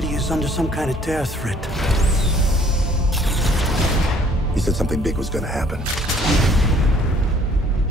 city is under some kind of terror threat. He said something big was gonna happen.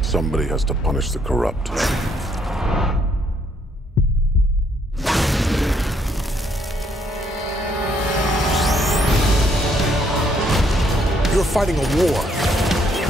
Somebody has to punish the corrupt. You're fighting a war.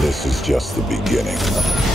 This is just the beginning.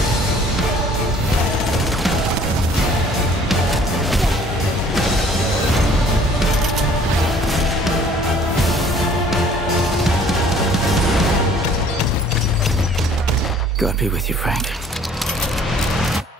God be with you, Frank.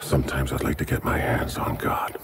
Sometimes I'd like to get my hands on God.